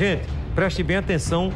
Gente, preste bem atenção.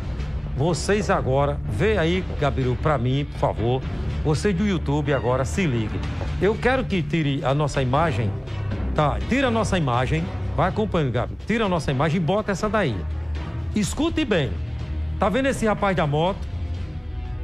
Vocês agora, vê aí, Gabiru, para mim, por favor. Vocês do YouTube agora, se liguem. Eu quero que tire a nossa imagem. Tá, tira a nossa imagem. Vai acompanhando, Gabi. Tira a nossa imagem e bota essa daí. Escute bem. Tá vendo esse rapaz da moto?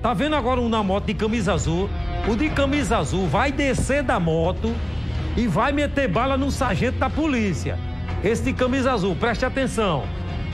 Tá vendo agora um na moto de camisa azul? O de camisa azul vai descer da moto e vai meter bala no sargento da polícia. Esse de camisa azul, preste atenção.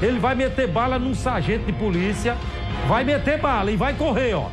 Ele vai meter bala num sargento de polícia, vai meter bala e vai correr, ó.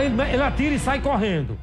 Ele atira e sai correndo.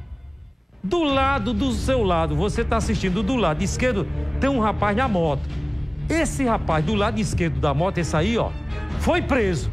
Do lado do seu lado, você está assistindo do lado esquerdo, tem um rapaz na moto. Esse rapaz do lado esquerdo da moto, esse aí, ó, foi preso.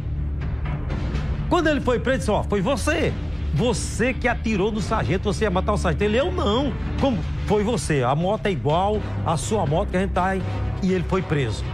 Quando ele foi preso, disse, ó, foi você. Você que atirou no sargento, você ia matar o sargento. Ele, eu não. Como? Foi você. A moto é igual à sua moto que a gente tá aí. E ele foi preso.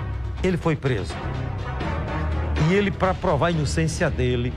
Ele foi preso. E ele, para provar a inocência dele,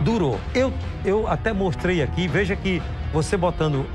durou. Eu, eu até mostrei aqui, veja que você botando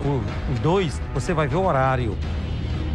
os dois, você vai ver o horário.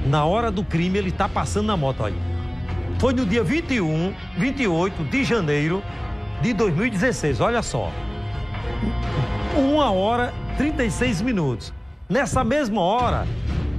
Na hora do crime, ele está passando na moto, olha. Foi no dia 21, 28 de janeiro de 2016, olha só. Uma hora 36 minutos. Nessa mesma hora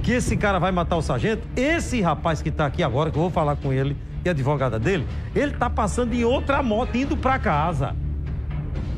que esse cara vai matar o sargento, esse rapaz que está aqui agora, que eu vou falar com ele, e advogada dele, ele tá passando em outra moto indo para casa.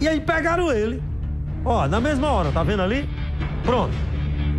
E aí pegaram ele. Ó, na mesma hora, tá vendo ali? Pronto.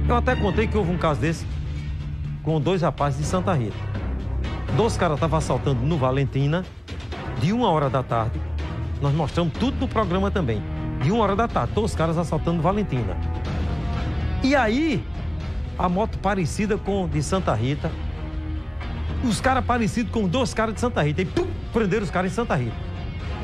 Eu até contei que houve um caso desse com dois rapazes de Santa Rita. Dois caras estavam assaltando no Valentina, de uma hora da tarde. Nós mostramos tudo no programa também. De uma hora da tarde, dois caras assaltando Valentina. E aí, a moto parecida com de Santa Rita, os caras parecidos com dois caras de Santa Rita. E pum, prenderam os caras em Santa Rita.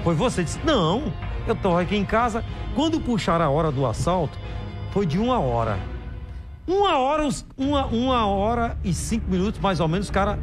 Foi você disse, não, eu tô aqui em casa. Quando puxaram a hora do assalto, foi de uma hora. Uma hora, uma, uma hora e cinco minutos, mais ou menos, os caras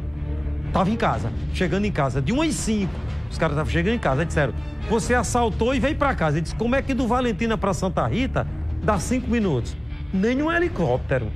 estavam em casa. Chegando em casa. De uma e cinco, os caras estavam chegando em casa. Aí disseram, você assaltou e veio para casa. Ele disse, como é que do Valentina para Santa Rita dá cinco minutos? Nem helicóptero.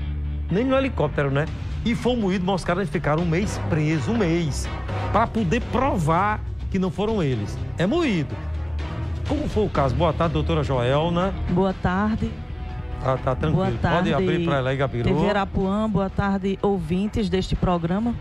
Nem um helicóptero, né? E foi moído, mas os caras ficaram um mês presos, um mês, para poder provar que não foram eles. É moído. Como foi o caso? Boa tarde, doutora Joelna. Boa tarde. Tá, tá tranquilo. Boa tarde, Pode abrir para ela aí, Gabiru. TV Arapuã, boa tarde, ouvintes deste programa.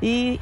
E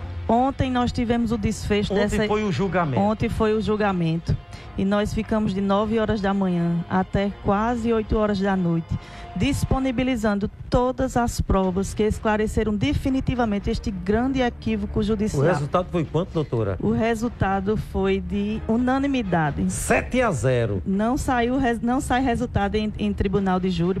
ontem nós tivemos o desfecho ontem dessa... Ontem foi o julgamento. Ontem foi o julgamento e nós ficamos de 9 horas da manhã até quase 8 horas da noite, disponibilizando todas as provas que esclareceram definitivamente este grande equívoco judicial. O resultado foi quanto, doutora? O resultado foi de unanimidade. 7 a 0. Não saiu não sai resultado em, em tribunal de júri,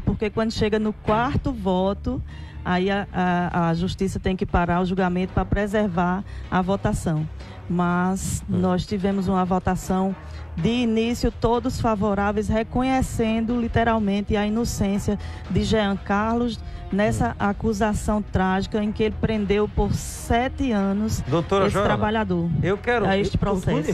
porque quando chega no quarto voto, aí a, a, a justiça tem que parar o julgamento para preservar a votação. Mas hum. nós tivemos uma votação de início todos favoráveis, reconhecendo literalmente a inocência de Jean Carlos nessa acusação trágica em que ele prendeu por sete anos Doutora esse Joana, trabalhador. Eu quero. A este processo. Ele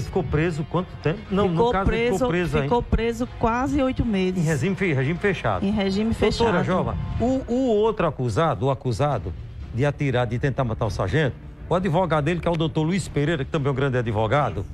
ficou preso quanto tempo? Não, ficou no caso preso, ficou preso Ficou preso quase oito meses. Em regime, regime fechado. Em regime fechado. Doutora Jova, o, o outro acusado, o acusado de atirar, de tentar matar o sargento, o advogado dele, que é o doutor Luiz Pereira, que também é um grande advogado,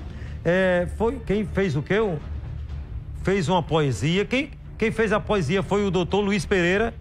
é, foi quem fez o quê? Fez uma poesia. Quem, quem fez a poesia foi o doutor Luiz Pereira,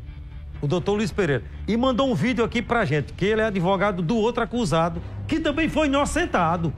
o doutor Luiz Pereira. E mandou um vídeo aqui pra gente, que ele é advogado do outro acusado, que também foi inocentado,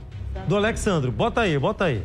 do Alexandre. Bota aí, bota aí.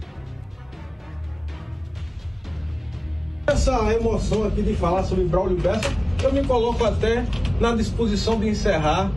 Essa emoção aqui de falar sobre Braulio Bessa, eu me coloco até na disposição de encerrar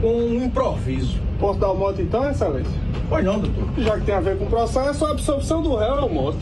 com um improviso. Posso dar o mote então, excelência? Pois não, doutor. Já que tem a ver com o processo, a absorção do réu é o mote.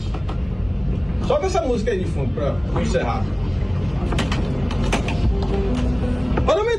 Sobe essa música aí de fundo pra encerrar.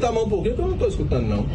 Pode aumentar a mão um pouquinho que eu não tô escutando não.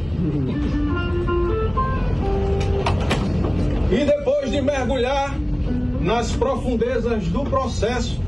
e depois de mergulhar nas profundezas do processo,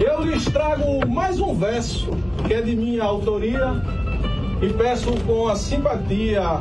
eu lhes trago mais um verso que é de minha autoria e peço com a simpatia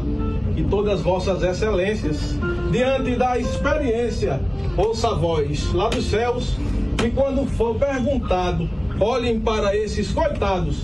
e todas vossas excelências, diante da experiência, ouça a voz lá dos céus, e quando for perguntado, olhem para esses coitados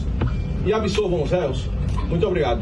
e absorvam os réus. Muito obrigado.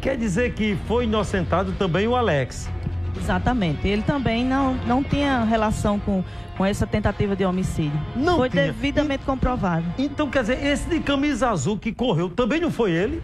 Quer dizer que foi inocentado também o Alex. Exatamente. Ele também não, não tinha relação com, com essa tentativa de homicídio. Não foi tinha. devidamente comprovado. Então, quer dizer, esse de camisa azul que correu também não foi ele?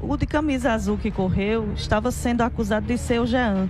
O de camisa azul que correu estava sendo acusado de ser o Jean,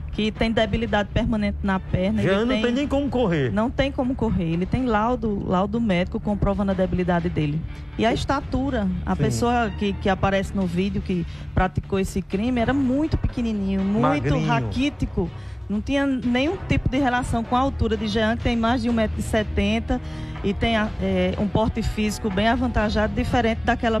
que tem debilidade permanente na perna. Já ele não tem nem como correr. Não tem como correr. Ele tem laudo, laudo médico comprovando a debilidade dele. E a estatura, a Sim. pessoa que, que aparece no vídeo que praticou esse crime era muito pequenininho, muito Magrinho. raquítico. Não tinha nenhum tipo de relação com a altura de Jean, que tem mais de 1,70m e tem é, um porte físico bem avantajado, diferente daquela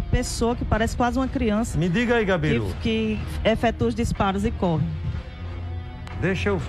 pessoa que parece quase uma criança Me diga aí, Gabiru. que, que efetua os disparos e corre. Deixa eu,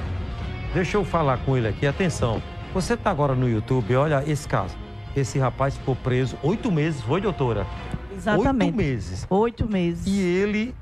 deixa eu falar com ele aqui. Atenção. Você está agora no YouTube, olha esse caso. Esse rapaz ficou preso oito meses, foi, doutora? Exatamente. Oito meses. Oito meses. E ele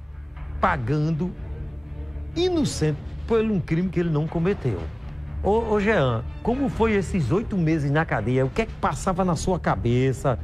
pagando inocente por um crime que ele não cometeu. Ô, ô Jean, como foi esses oito meses na cadeia? O que é que passava na sua cabeça?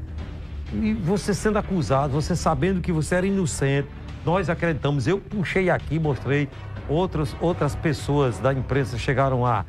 E você sendo acusado, você sabendo que você era inocente, nós acreditamos. Eu puxei aqui, mostrei, outros, outras pessoas da imprensa chegaram a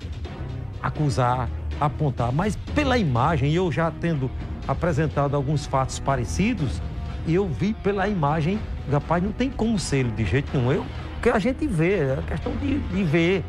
acusar, apontar, mas pela imagem, eu já tendo apresentado alguns fatos parecidos, eu vi pela imagem, rapaz, não tem como ser de jeito nenhum. Eu, que a gente vê, é questão de, de ver.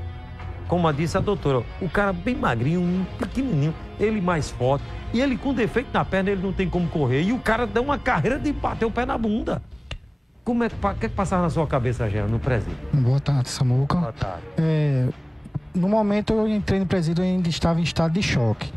Como disse a doutora, o cara bem magrinho, um pequenininho, ele mais forte. E ele com defeito na perna, ele não tem como correr. E o cara deu uma carreira de bater o pé na bunda. Como é que, que, é que passava na sua cabeça, Jean, no presídio? Boa tarde, Samuca. Boa tarde. É, no momento eu entrei no presídio e ainda estava em estado de choque.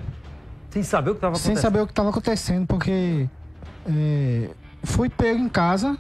Sem saber o que estava Sem acontecendo. saber o que estava acontecendo, porque é, fui pego em casa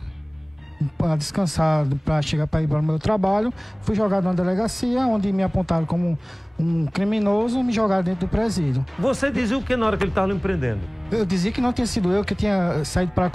para descansar, para chegar para ir para o meu trabalho. Fui jogado na delegacia, onde me apontaram como um criminoso e me jogaram dentro do presídio. Você dizia o que na hora que ele estava lhe prendendo? Eu dizia que não tinha sido eu, que tinha saído para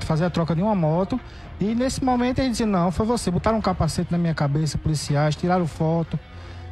fazer a troca de uma moto. E nesse momento ele dizia, não, foi você. Botaram um capacete na minha cabeça, policiais, tiraram foto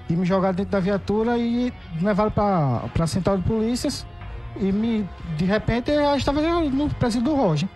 e me jogaram dentro da viatura e levaram para a central de polícias. E me, de repente eu estava no presídio do Roger.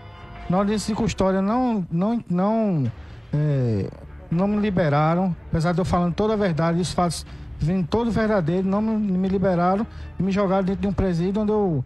Na audiência de custódia não, não, não, é, não me liberaram, apesar de eu falando toda a verdade, os fatos vindo todo verdadeiro, não me, liberaram e me jogaram dentro de um presídio onde eu,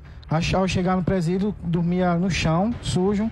ao chegar no presídio, dormia no chão, sujo,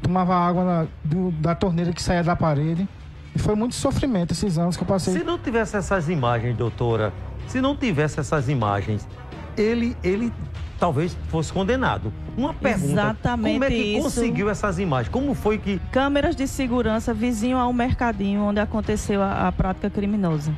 tomava água na- do- da torneira que saía da parede. E foi muito sofrimento esses anos que eu passei. Se não tivesse essas imagens, doutora, se não tivesse essas imagens, ele, ele talvez fosse condenado. Uma pergunta. Exatamente Como é que isso. conseguiu essas imagens? Como foi que. câmeras de segurança vizinho ao mercadinho onde aconteceu a, a prática criminosa.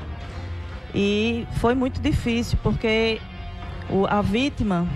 E foi muito difícil, porque o- a vítima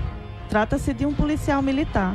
trata-se de um policial militar.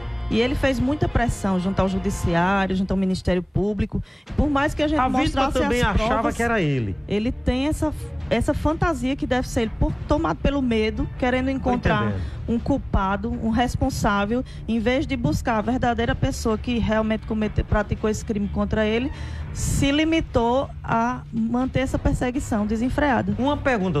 E ele fez muita pressão junto ao judiciário, junto ao Ministério Público. Por mais que a gente A vítima mostrasse também as achava provas, que era ele. ele tem essa, essa fantasia que deve ser por, tomado pelo medo, querendo encontrar um culpado, um responsável, em vez de buscar a verdadeira pessoa que realmente comete, praticou esse crime contra ele, se limitou a manter essa perseguição desenfreada. Uma pergunta,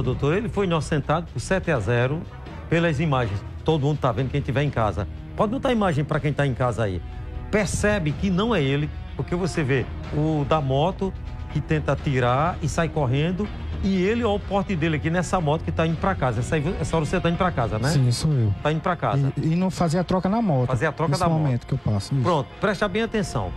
doutor. Ele foi inocentado por 7 a 0 pelas imagens. Todo mundo está vendo quem estiver em casa. Pode botar a imagem para quem está em casa aí. Percebe que não é ele, porque você vê o da moto que tenta atirar e sai correndo. E ele, ó, o porte dele aqui nessa moto que está indo para casa. Essa, essa hora você está indo para casa, né? Sim, sou eu. Está indo para casa. E, e não fazer a troca na moto. Fazer a troca da moto. momento que eu passo. isso. Pronto, presta bem atenção.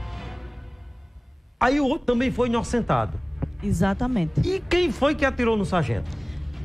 Aí o outro também foi inocentado. Exatamente. E quem foi que atirou no sargento?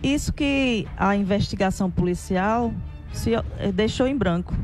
Isso que a investigação policial se, eh, deixou em branco.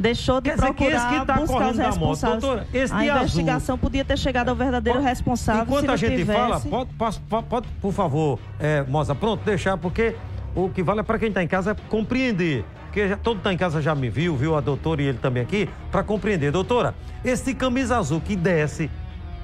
Deixou de Quer dizer que esse procurar que tá buscar os da moto, responsáveis. doutora, esse a azul. investigação podia ter chegado ao verdadeiro Pode- responsável Enquanto a gente tivesse... fala, pode, pode, pode, pode, por favor, é, Moza, pronto, deixar, porque o que vale é para quem está em casa é compreender. Porque já, todo está em casa já me viu, viu a doutora e ele também aqui, para compreender. Doutora, esse camisa azul que desce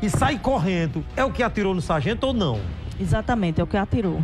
e sai correndo, é o que atirou no sargento ou não? Exatamente, é o que atirou.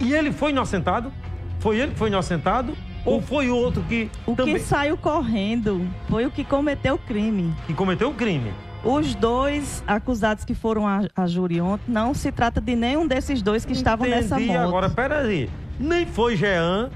E ele foi inocentado? Foi ele que foi inocentado? Ou foi outro que O também que saiu correndo foi o que cometeu o crime. que cometeu o crime? Os dois acusados que foram a, a júri ontem, não se trata de nenhum desses dois que estavam nessa Entendi. moto. Agora, peraí. Nem foi Jean,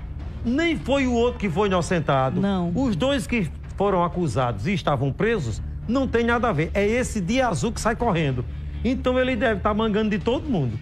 nem foi o outro que foi inocentado. Não. Os dois que foram acusados e estavam presos, não tem nada a ver. É esse de azul que sai correndo. Então ele deve estar mangando de todo mundo.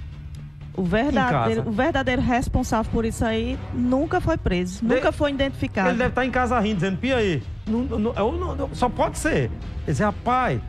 O verdadeiro, o verdadeiro responsável por isso aí nunca foi preso, nunca foi identificado. Ele deve estar em casa rindo, dizendo, Pia aí, não, não, não, só pode ser. Ele diz, rapaz,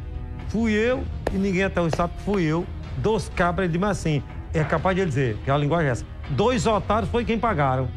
fui eu, e ninguém até hoje sabe que fui eu, dos cabras, ele diz assim, é capaz de ele dizer, que a linguagem é essa, dois otários foi quem pagaram.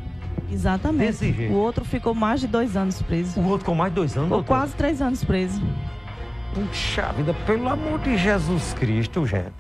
Exatamente. Desse jeito. O outro ficou mais de dois anos preso. O outro ficou mais de dois anos? Ficou quase três anos preso. Puxa vida, pelo amor de Jesus Cristo, gente.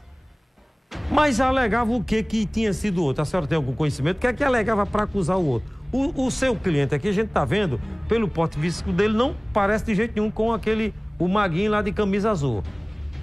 Mas alegava o que que tinha sido o outro? A senhora tem algum conhecimento? O que é que alegava para acusar o outro? O, o, seu cliente aqui, a gente tá vendo, pelo porte físico dele, não parece de jeito nenhum com aquele, o maguinho lá de camisa azul.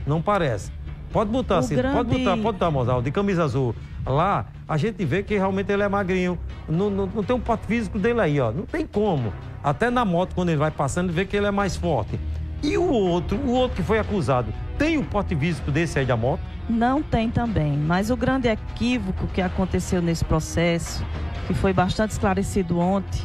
Não parece. Pode botar, assim, grande... pode botar, pode botar, Mozal, de camisa azul. Lá, a gente vê que realmente ele é magrinho. Não, não, não tem um porte físico dele aí, ó. Não tem como. Até na moto, quando ele vai passando, vê que ele é mais forte. E o outro, o outro que foi acusado, tem o porte físico desse aí da moto? Não tem também, mas o grande equívoco que aconteceu nesse processo, que foi bastante esclarecido ontem,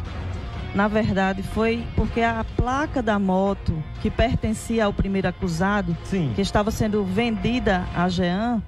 na verdade foi porque a placa da moto que pertencia ao primeiro acusado, Sim. que estava sendo vendida à Jean,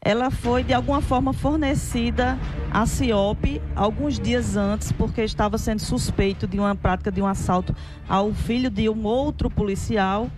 ela foi de alguma forma fornecida à CIOP alguns dias antes, porque estava sendo suspeito de uma prática de um assalto ao filho de um outro policial.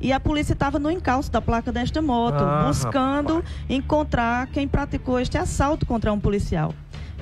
E a polícia estava no encalço da placa desta moto, ah, buscando rapaz. encontrar quem praticou este assalto contra um policial.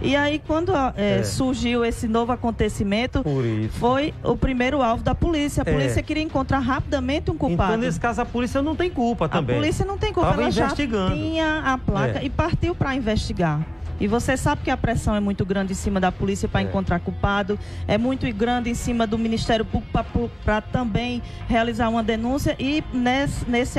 E aí, quando é, é. surgiu esse novo acontecimento, foi o primeiro alvo da polícia. A é. polícia é. queria encontrar rapidamente um culpado. Então, nesse caso, a polícia não tem culpa também. A polícia não tem culpa, Tava ela investigando. já tinha a placa é. e partiu para investigar. E você sabe que a pressão é muito grande em cima da polícia para é. encontrar culpado, é muito grande em cima do Ministério Público para também realizar uma denúncia e nesse, nesse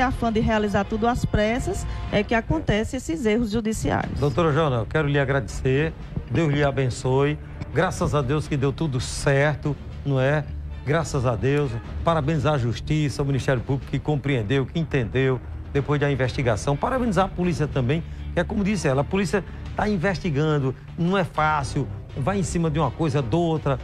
afã de realizar tudo às pressas é que acontecem esses erros judiciários. Doutora Jona, eu quero lhe agradecer, Deus lhe abençoe, graças a Deus que deu tudo certo, não é? Graças a Deus, parabenizar a Justiça, o Ministério Público que compreendeu, que entendeu depois da investigação, parabenizar a polícia também, é como disse ela, a polícia está investigando, não é fácil, vai em cima de uma coisa, de outra,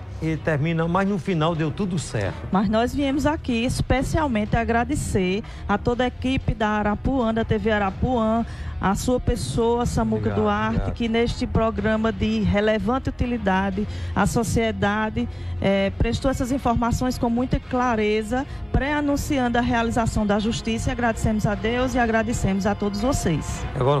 e termina, mas no final deu tudo certo. Mas nós viemos aqui especialmente agradecer a toda a equipe da Arapuã, da TV Arapuã, a sua pessoa, Samuca obrigado, Duarte, obrigado. que neste programa de relevante utilidade à sociedade é, prestou essas informações com muita clareza, pré-anunciando a realização da justiça. Agradecemos a Deus e agradecemos a todos vocês. Agora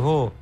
vou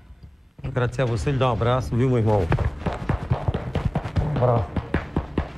Agradecer a você, lhe dar um abraço, viu, meu irmão? Um abraço.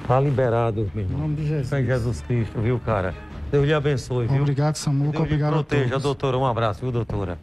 Tá liberado, meu irmão. Em nome de Jesus. Em Jesus Cristo, viu, cara? Deus lhe abençoe, viu? Obrigado, Samuca. Deus obrigado proteja, a todos. doutora. Um abraço, viu, doutora?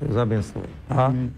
Deus abençoe. Tá? Amém.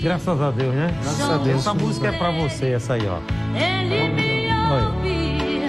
Graças a Deus, né? Graças a Deus. Essa música é pra você, essa aí, ó. Ele me ouve,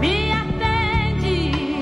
me atende.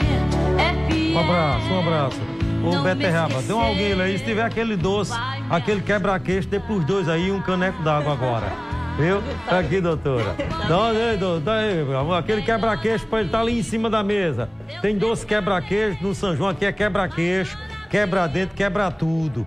É um abraço, um abraço. Ô, Beterraba, dê um alguém aí. Se tiver aquele doce, aquele quebra-queixo, dê pros dois aí um caneco d'água agora. Viu? Tá aqui, doutora. Dá aí, doutora. Aí, aquele quebra-queixo pra ele tá ali em cima da mesa. Tem doce quebra-queixo no São João, aqui é quebra-queixo, quebra dentro, quebra tudo.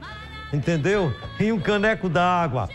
Entendeu? E um caneco d'água.